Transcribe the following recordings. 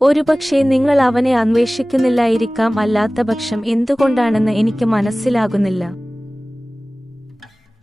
ഒരുപക്ഷെ നിങ്ങൾ അവനെ അന്വേഷിക്കുന്നില്ലായിരിക്കാം അല്ലാത്തപക്ഷം എന്തുകൊണ്ടാണെന്ന് എനിക്ക് മനസ്സിലാകുന്നില്ല.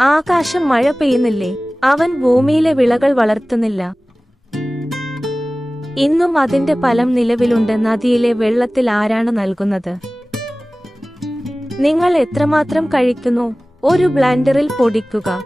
ആകാശം മഴ പെയ്യുന്നില്ലേ? അവൻ ഭൂമിയിലെ വിളകൾ വളർത്തുന്നില്ല. ഇന്നും അതിന്റെ ഫലം നിലവിലുണ്ട്. നദിയിലെ വെള്ളത്തിൽ ആരാണ് നൽകുന്നത്? നിങ്ങൾ എത്രമാത്രം കഴിക്കുന്നു? ഒരു ബ്ലാൻഡറിൽ പൊടിക്കുക.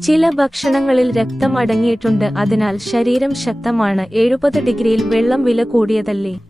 ചില ഭക്ഷണങ്ങളിൽ രക്തം അടങ്ങിയിട്ടുണ്ട് അതിനാൽ ശരീരം ശക്തമാണ്. എഴുപത് ഡിഗ്രിയിൽ വെള്ളം വില കൂടിയതല്ലേ?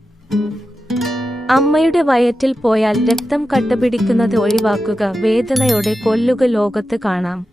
അമ്മയുടെ വയറ്റിൽ പോയാൽ രക്തം കട്ടപിടിക്കുന്നത് ഒഴിവാക്കുക. വേദനയോടെ കൊല്ലുക ലോകത്ത് കാണാം.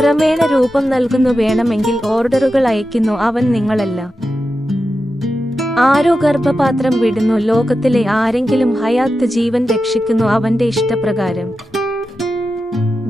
ക്രമേണ രൂപം നൽകുന്നു വേണമെങ്കിൽ ഓർഡറുകൾ അയക്കുന്നു അവൻ നിങ്ങളല്ല. ആരോ ഗർഭപാത്രം വിടുന്നു. ലോകത്തിലെ ആരെങ്കിലും ഹയാത്ത് ജീവൻ രക്ഷിക്കുന്നു. അവന്റെ ഇഷ്ടപ്രകാരം.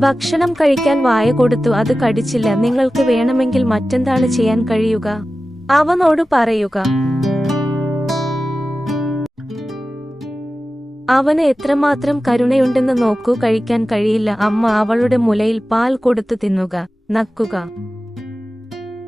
ഭക്ഷണം കഴിക്കാൻ വായ കൊടുത്തു. അത് കടിച്ചില്ല. നിങ്ങൾക്ക് വേണമെങ്കിൽ മറ്റെന്താണ് ചെയ്യാൻ കഴിയുക? അവനോട് പറയുക. അവന് എത്രമാത്രം കരുണയുണ്ടെന്ന് നോക്കൂ. കഴിക്കാൻ കഴിയില്ല. അമ്മ അവളുടെ മുലയിൽ പാൽ കൊടുത്തു തിന്നുക. നക്കുക.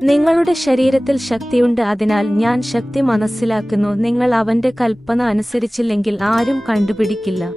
നിങ്ങളുടെ ശരീരത്തിൽ ശക്തിയുണ്ട് അതിനാൽ ഞാൻ ശക്തി മനസ്സിലാക്കുന്നു. നിങ്ങൾ അവന്റെ കൽപ്പന അനുസരിച്ചില്ലെങ്കിൽ ആരും കണ്ടുപിടിക്കില്ല.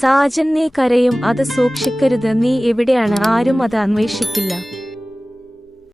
സാജൻ നീ കരയും അത് സൂക്ഷിക്കരുത്. നീ എവിടെയാണ്? ആരും അത് അന്വേഷിക്കില്ല.